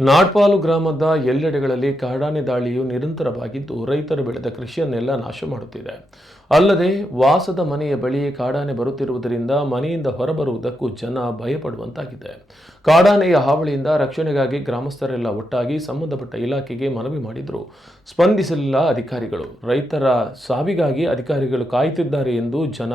ನಾಡ್ಪಾಲು ಗ್ರಾಮದ ಎಲ್ಲೆಡೆಗಳಲ್ಲಿ ಕಾಡಾನೆ ದಾಳಿಯು ನಿರಂತರವಾಗಿದ್ದು ರೈತರು ಬೆಳೆದ ಕೃಷಿಯನ್ನೆಲ್ಲ ನಾಶ ಮಾಡುತ್ತಿದೆ. ಅಲ್ಲದೆ ವಾಸದ ಮನೆಯ ಬಳಿ ಕಾಡಾನೆ ಬರುತ್ತಿರುವುದರಿಂದ ಮನೆಯಿಂದ ಹೊರಬರುವುದಕ್ಕೂ ಜನ ಭಯಪಡುವಂತಾಗಿದೆ. ಕಾಡಾನೆಯ ಹಾವಳಿಯಿಂದ ರಕ್ಷಣೆಗಾಗಿ ಗ್ರಾಮಸ್ಥರೆಲ್ಲ ಒಟ್ಟಾಗಿ ಸಂಬಂಧಪಟ್ಟ ಇಲಾಖೆಗೆ ಮನವಿ ಮಾಡಿದ್ರು. ಸ್ಪಂದಿಸಲಿಲ್ಲ ಅಧಿಕಾರಿಗಳು. ರೈತರ ಸಾವಿಗಾಗಿ ಅಧಿಕಾರಿಗಳು ಕಾಯುತ್ತಿದ್ದಾರೆ ಎಂದು ಜನ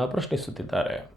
ಪ್ರಶ್ನಿಸುತ್ತಿದ್ದಾರೆ.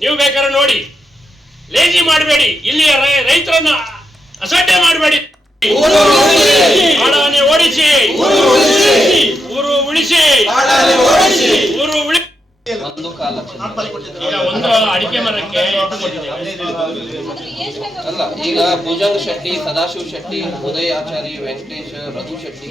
ನೀವು ನೋಡಿ. ಲೇಜಿ ಮಾಡಬೇಡಿ. ಇಲ್ಲಿಯ ರೈತರನ್ನ ಅಸಡ್ಡೆ ಮಾಡಬೇಡಿ. ಓಡಿಸಿ. ಊರು ಉಳಿಸಿ. ಊರು ಉಳಿ ಒಂದು ಕಾಲ ಈಗ ಒಂದು ಅಡಿಕೆ ಮರಕ್ಕೆ ಎಷ್ಟು ಅಲ್ಲ ಈಗ ಭುಜಂಗ್ ಶೆಟ್ಟಿ ಸದಾಶಿವ ಶೆಟ್ಟಿ ಉದಯ್ ಆಚಾರಿ ವೆಂಕಟೇಶ್ ರಘು ಶೆಟ್ಟಿ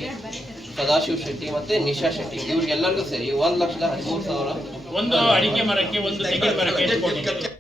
ಸದಾಶಿವ ಶೆಟ್ಟಿ ಮತ್ತೆ ನಿಶಾ ಶೆಟ್ಟಿ ಇವ್ರಿಗೆಲ್ಲರಿಗೂ ಸೇರಿ ಒಂದ್ ಲಕ್ಷದ ಹದಿಮೂರು ಸಾವಿರ ಒಂದು ಅಡಿಕೆ ಮರಕ್ಕೆ ಒಂದು ತೆಂಗಿನ ಮರಕ್ಕೆ ಎಷ್ಟು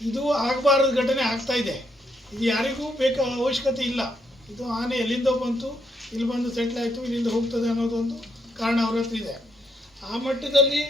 ಇದು ಆಗಬಾರದ ಘಟನೆ ಆಗ್ತಾ ಇದೆ. ಇದು ಯಾರಿಗೂ ಬೇಕಾ ಅವಶ್ಯಕತೆ ಇಲ್ಲ. ಇದು ಆನೆ ಎಲ್ಲಿಂದ ಬಂತು, ಇಲ್ಲಿ ಬಂದು ಸೆಟ್ಲ್ ಆಯಿತು, ಇಲ್ಲಿಂದ ಹೋಗ್ತದೆ ಅನ್ನೋದೊಂದು ಕಾರಣ ಅವ್ರ ಹತ್ರ ಇದೆ. ಆ ಮಟ್ಟದಲ್ಲಿ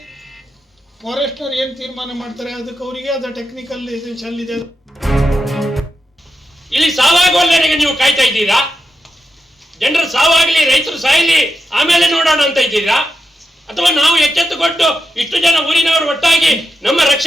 ಫಾರೆಸ್ಟರ್ ಏನು ತೀರ್ಮಾನ ಮಾಡ್ತಾರೆ? ಅದಕ್ಕೆ ಅವರಿಗೆ ಅದು ಟೆಕ್ನಿಕಲ್ ಎಸೆನ್ಷಿಯಲ್ ಇದೆ. ಇಲ್ಲಿ ಸಾವಾಗುವವರೆಗೆ ನೀವು ಕಾಯ್ತಾ ಇದ್ದೀರಾ? ಜನರು ಸಾವಾಗ್ಲಿ, ರೈತರು ಸಾಯಲಿ, ಆಮೇಲೆ ನೋಡೋಣ ಅಂತ ಇದ್ದೀರಾ? ಅಥವಾ ನಾವು ಎಚ್ಚೆತ್ತುಕೊಟ್ಟು ಇಷ್ಟು ಜನ ಊರಿನವರು ಒಟ್ಟಾಗಿ ನಮ್ಮ ರಕ್ಷಣೆ